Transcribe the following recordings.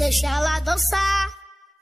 Deixa ela dançar,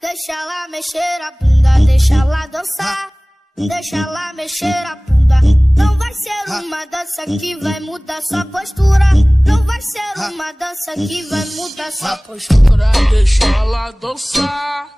deixa ela mexer a bunda, deixa ela dançar, deixa ela mexer a bunda. Não vai ser uma dança que vai mudar sua postura. Não vai ser uma dança que vai mudar sua postura. Deixa ela dançar,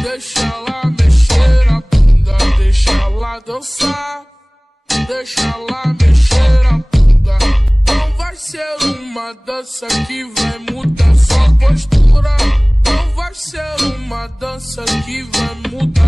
deixa ela mexer a bunda, deixa ela dançar, deixa ela mexer a bunda. Não vai ser uma dança que vai mudar dança que vai mudar.